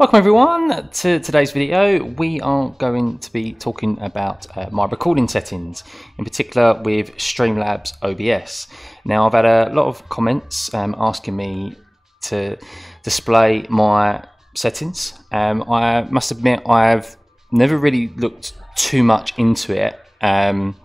Welcome everyone to today's video. We are going to be talking about uh, my recording settings, in particular with Streamlabs OBS. Now I've had a lot of comments um, asking me to display my settings. Um, I must admit I've never really looked too much into it. Um,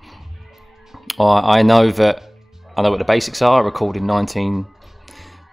I, I, know that I know what the basics are. I record in 19,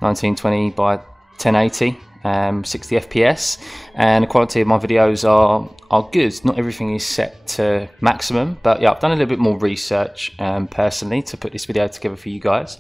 1920 by 1080 um, 60 FPS, and the quality of my videos are are good. Not everything is set to maximum, but yeah, I've done a little bit more research um, personally to put this video together for you guys,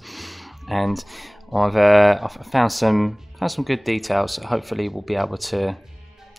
and I've uh, I've found some found some good details. So hopefully, we'll be able to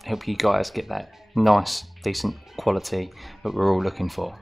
help you guys get that nice, decent quality that we're all looking for.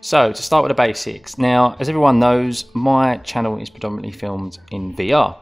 So to start with the basics, now as everyone knows, my channel is predominantly filmed in VR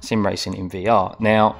sim racing in VR. Now,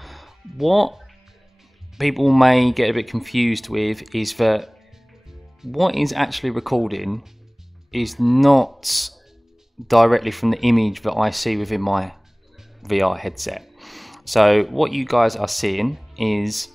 what people may get a bit confused with is that what is actually recording is not directly from the image that I see within my VR headset. So, what you guys are seeing is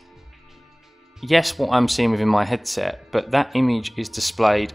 yes, what I'm seeing within my headset, but that image is displayed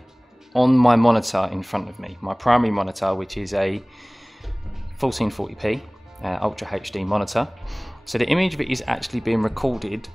on my monitor in front of me, my primary monitor, which is a 1440p uh, Ultra HD monitor. So the image that is actually being recorded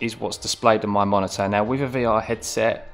is what's displayed on my monitor. Now with a VR headset,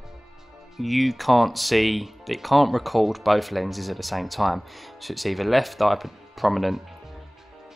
you can't see, it can't record both lenses at the same time. So it's either left eye prominent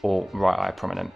or right eye prominent.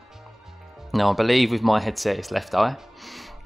Now I believe with my headset it's left eye.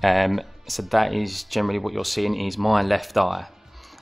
Um, so that is generally what you're seeing is my left eye.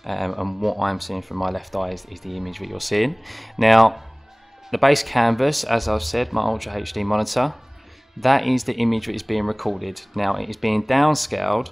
Um, and what I'm seeing from my left eye is, is the image that you're seeing. Now the base canvas, as I've said, my Ultra HD monitor, that is the image that is being recorded. Now it is being downscaled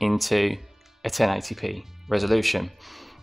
into a 1080p resolution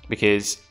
because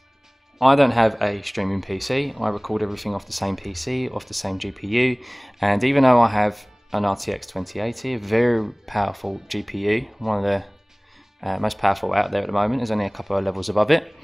I don't have a streaming PC. I record everything off the same PC, off the same GPU, and even though I have an RTX 2080, a very powerful GPU, one of the uh, most powerful out there at the moment, is only a couple of levels above it.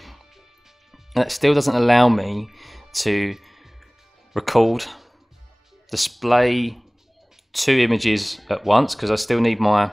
That still doesn't allow me to record, display two images at once because I still need my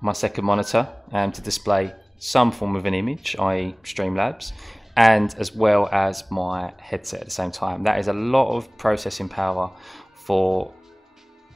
my second monitor um, to display some form of an image, i.e. Streamlabs, and as well as my headset at the same time. That is a lot of processing power for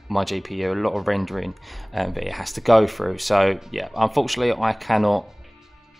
my GPU, a lot of rendering um, that it has to go through. So yeah, unfortunately I cannot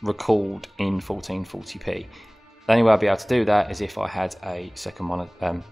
record in 1440p. The only way I'll be able to do that is if I had a second monitor, um,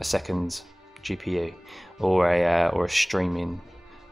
a second GPU or a uh, or a streaming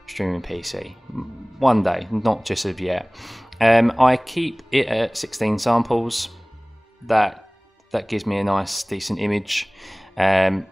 streaming PC. One day, not just of yet. Um, I keep it at 16 samples. That that gives me a nice, decent image. Um,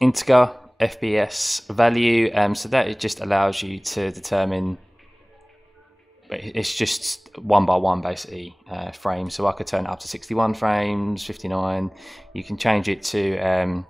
integer FPS value, um, so that it just allows you to determine. It's just one by one basically uh, frames. So I could turn it up to 61 frames, 59. You can change it to um,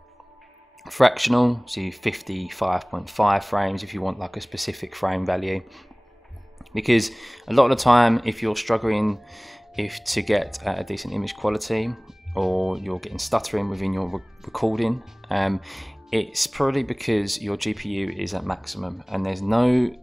fractional, so 55.5 frames if you want like a specific frame value. Because a lot of the time, if you're struggling if to get a decent image quality or you're getting stuttering within your re recording, um, it's probably because your GPU is at maximum and there's no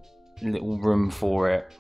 little room for it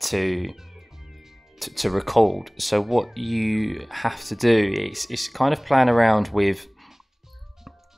to to, to record. So what you have to do is, is kind of playing around with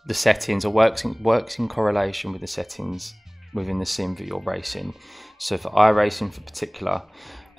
the settings or works in, works in correlation with the settings within the sim that you're racing. So for iRacing for particular,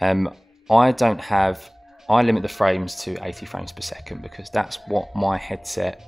um, I don't have, I limit the frames to 80 frames per second because that's what my headset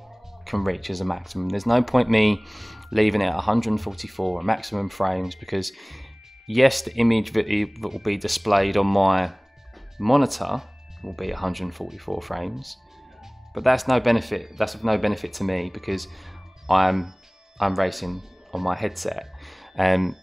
can reach as a maximum. There's no point me leaving it at 144 maximum frames because yes, the image that, that will be displayed on my monitor will be 144 frames, but that's no benefit. That's of no benefit to me because I'm I'm racing on my headset. Um,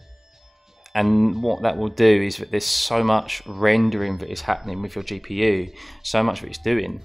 and what that will do is that there's so much rendering that is happening with your GPU, so much that it's doing,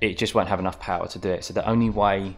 it just won't have enough power to do it. So the only way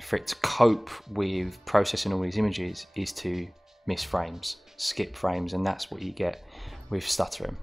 for it to cope with processing all these images is to miss frames, skip frames, and that's what you get with stuttering.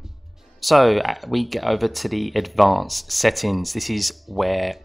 So uh, we get over to the advanced settings. This is where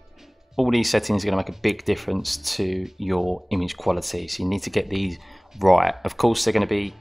all these settings are going to make a big difference to your image quality. So you need to get these right. Of course, they're going to be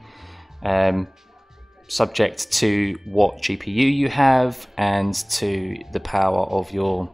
um, subject to what GPU you have and to the power of your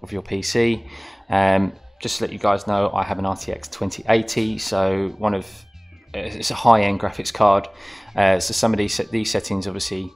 of your PC. Um, just to let you guys know, I have an RTX 2080, so one of it's a high-end graphics card. Uh, so some of these these settings, obviously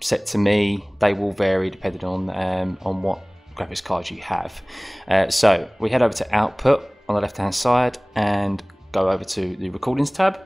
set to me, they will vary depending on um, on what graphics cards you have. Uh, so we head over to Output on the left-hand side and go over to the Recordings tab.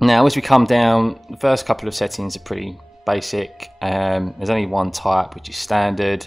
Now, as we come down, the first couple of settings are pretty basic. Um, there's only one type, which is standard.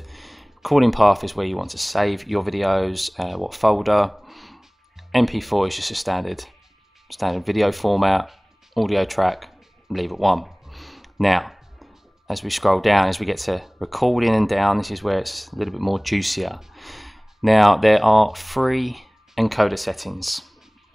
Recording path is where you want to save your videos, uh, what folder. MP4 is just a standard, standard video format. Audio track, leave it one. Now, as we scroll down, as we get to recording and down, this is where it's a little bit more juicier. Now, there are three encoder settings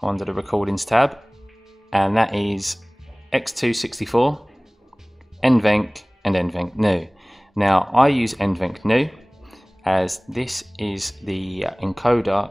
under the recordings tab and that is X264, NVENC, and NVENC New. Now, I use NVENC New as this is the encoder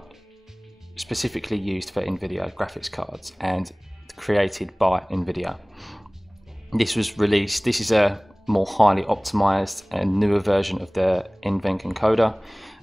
specifically used for NVIDIA graphics cards and created by NVIDIA. This was released, this is a more highly optimized and newer version of the NVENC encoder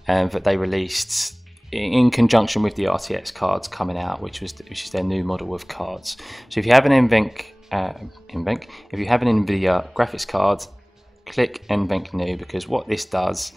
um, that they released in conjunction with the RTX cards coming out, which was which is their new model of cards. So if you have an NVENC, uh, NVENC if you have an NVIDIA graphics card, click NVENC New because what this does,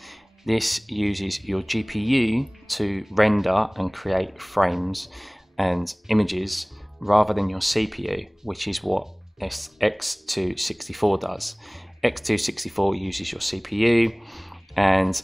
this uses your GPU to render and create frames and images rather than your CPU, which is what X264 does. X264 uses your CPU and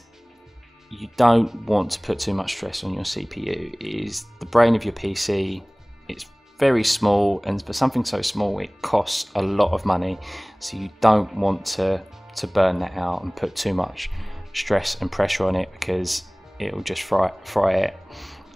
you don't want to put too much stress on your CPU. It is the brain of your PC. It's very small, and for something so small, it costs a lot of money. So you don't want to to burn that out and put too much stress and pressure on it because it will just fry fry it.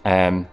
Um,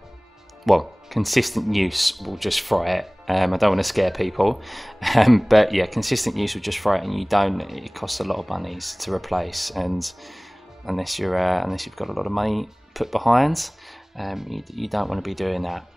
well, consistent use will just fry it. Um, I don't want to scare people, um, but yeah, consistent use will just fry it, and you don't. It costs a lot of monies to replace, and unless you're uh, unless you've got a lot of money put behind. Um, you, you, don't want to be doing that.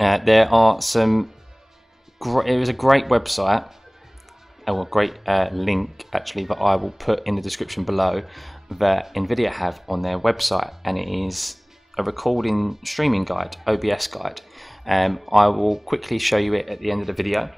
Uh, there are some. It was a great website, or a great uh, link actually that I will put in the description below that Nvidia have on their website, and it is a recording streaming guide, OBS guide. Um, I will quickly show you it at the end of the video,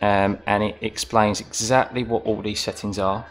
um, and it explains exactly what all these settings are,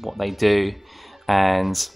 what they do, and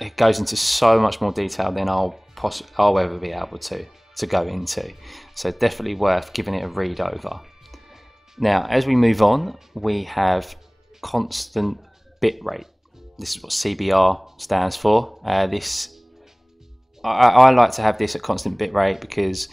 it goes into so much more detail than I'll I'll ever be able to to go into. So definitely worth giving it a read over. Now, as we move on, we have constant bit rate. This is what CBR stands for. Uh, this I, I like to have this at constant bit rate because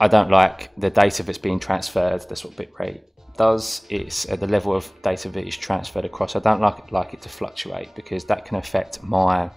I don't like the data that's being transferred. That's what bit rate does it's at the level of data that is transferred across. I don't like like it to fluctuate because that can affect my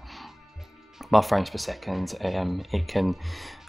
my frames per second. Um, it can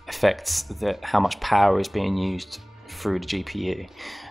affect the, how much power is being used through the GPU,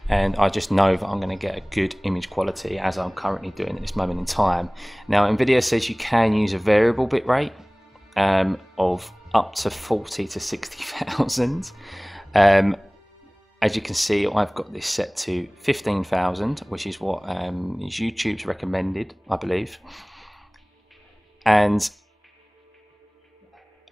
and I just know that I'm going to get a good image quality as I'm currently doing at this moment in time. Now, NVIDIA says you can use a variable bit rate um, of up to 40 to 60,000. Um, as you can see, I've got this set to 15,000, which is what um, YouTube's recommended, I believe. And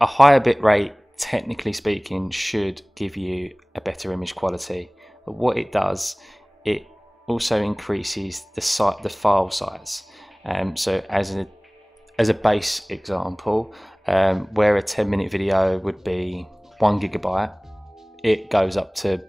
a higher bit rate, technically speaking, should give you a better image quality. But what it does, it also increases the site, the file size. Um, so as a as a base example, um, where a 10 minute video would be one gigabyte, it goes up to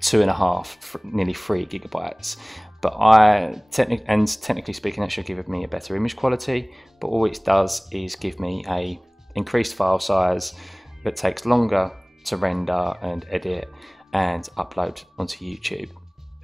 two and a half, nearly three gigabytes. But I, and technically speaking, that should give me a better image quality. But all it does is give me a increased file size that takes longer to render and edit and upload onto YouTube.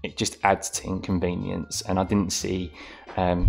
It just adds to inconvenience, and I didn't see, um,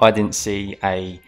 I didn't see a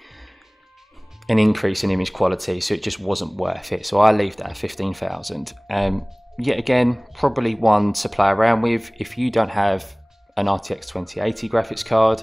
an increase in image quality, so it just wasn't worth it. So I leave that at fifteen thousand. Um, yet again, probably one to play around with. If you don't have an RTX 2080 graphics card,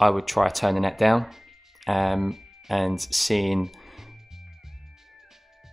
I would try turning that down um, and seeing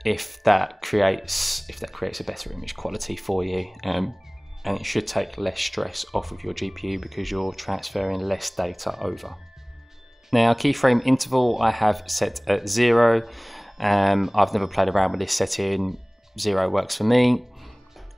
if that creates if that creates a better image quality for you. Um, and it should take less stress off of your GPU because you're transferring less data over. Now, keyframe interval I have set at zero. Um, I've never played around with this setting. Zero works for me.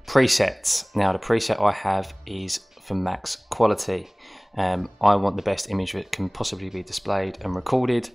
Presets. Now, the preset I have is for max quality. Um, I want the best image that can possibly be displayed and recorded,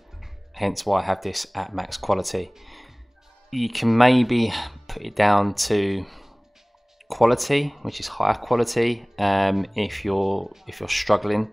hence why I have this at max quality. You can maybe put it down to quality, which is higher quality, um, if you're if you're struggling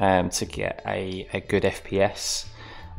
um, to get a, a good FPS,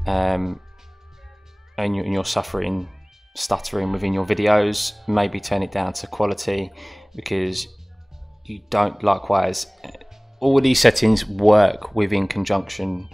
um, and, you, and you're suffering stuttering within your videos, maybe turn it down to quality because you don't likewise all of these settings work within conjunction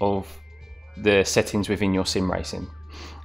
of the settings within your sim racing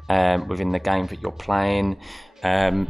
um, within the game that you're playing. Um,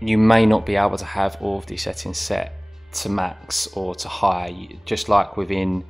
you may not be able to have all of these settings set to max or to high. Just like within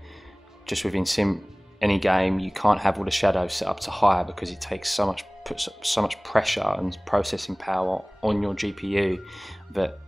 just within sim any game you can't have all the shadows set up to higher because it takes so much puts so much pressure and processing power on your GPU that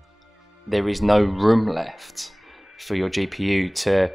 there is no room left for your GPU to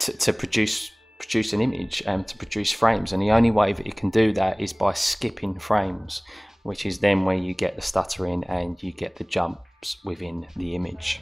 to, to produce produce an image and to produce frames. And the only way that it can do that is by skipping frames which is then where you get the stuttering and you get the within the image.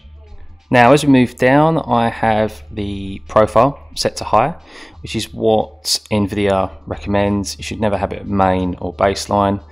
Now as we move down I have the profile set to high which is what NVIDIA recommends. You should never have it main or baseline.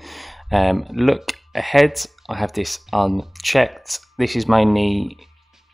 Um, look ahead I have this unchecked. This is mainly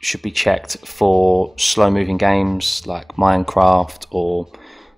should be checked for slow moving games like Minecraft or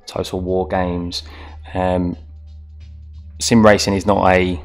Total War games. Um, sim racing is not a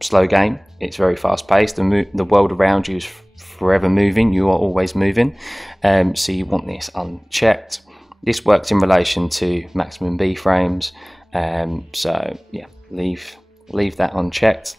slow game. It's very fast paced. The, the world around you is forever moving. You are always moving. Um, so you want this unchecked. This works in relation to maximum B frames. Um, so yeah, leave leave that unchecked.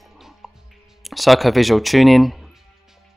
Psychovisual tuning.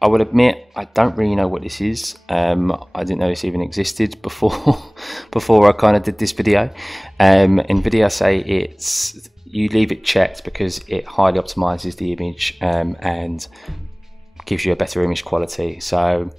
I would admit I don't really know what this is. Um, I didn't know this even existed before before I kind of did this video. Um, NVIDIA say it's you leave it checked because it highly optimizes the image um, and gives you a better image quality. So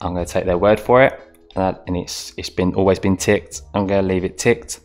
I'm going to take their word for it, uh, and it's it's been always been ticked. I'm going to leave it ticked.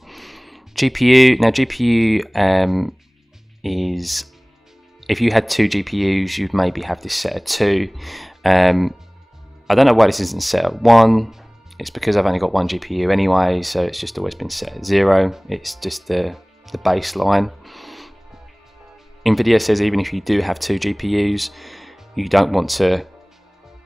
GPU now GPU um, is if you had two GPUs, you'd maybe have this set at two. Um, I don't know why this isn't set at one. It's because I've only got one GPU anyway, so it's just always been set at zero. It's just the the baseline. NVIDIA says even if you do have two GPUs, you don't want to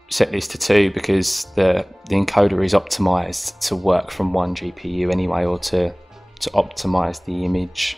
set this to two because the, the encoder is optimized to work from one GPU anyway or to, to optimize the image.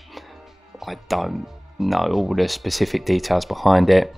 I don't know all the specific details behind it.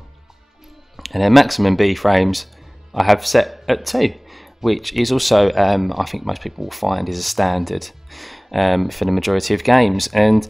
And then maximum B frames I have set at two, which is also, um, I think most people will find is a standard um, for the majority of games. And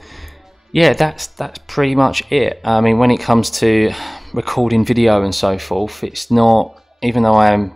yeah, that's that's pretty much it. I mean, when it comes to recording video and so forth, it's not. Even though I am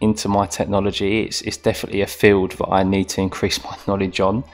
into my technology, it's it's definitely a field that I need to increase my knowledge on.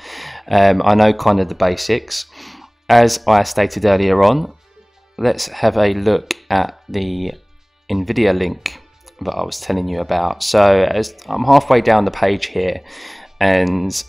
Um, I know kind of the basics. As I stated earlier on, let's have a look at the NVIDIA link that I was telling you about. So as I'm halfway down the page here, and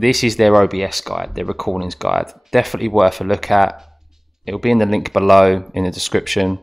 this is their OBS guide, their recordings guide. Definitely worth a look at. It'll be in the link below in the description.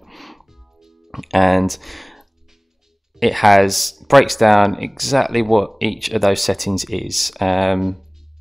And it has breaks down exactly what each of those settings is. Um,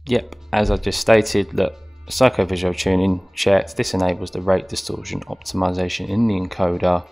yep, as I just stated, look, psychovisual tuning checked. This enables the rate distortion optimization in the encoder.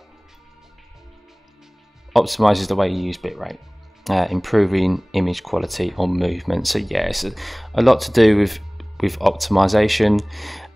Optimizes the way you use bitrate uh, improving image quality on movement. So yeah, it's a, a lot to do with with optimization.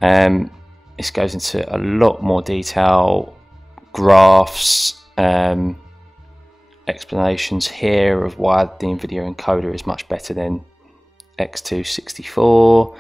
Um, this goes into a lot more detail, graphs, um, explanations here of why the NVIDIA encoder is much better than X264.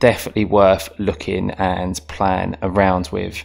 Definitely worth looking and playing around with.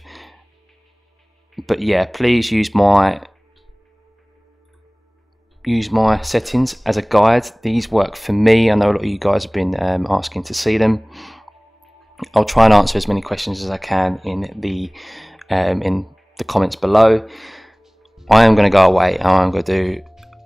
But yeah, please use my use my settings as a guide. These work for me. I know a lot of you guys have been um, asking to see them. I'll try and answer as many questions as I can in the um, in the comments below. I am going to go away and I'm going to do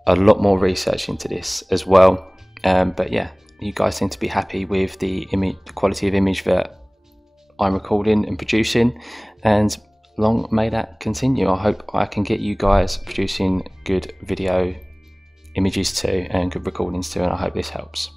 a lot more research into this as well. Um, but yeah, you guys seem to be happy with the image, the quality of image that I'm recording and producing, and long may that continue. I hope I can get you guys producing good video images too and good recordings too, and I hope this helps.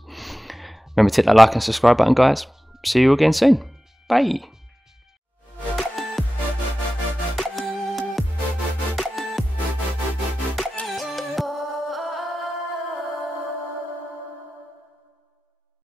Remember to hit that like and subscribe button, guys. See you again soon. Bye.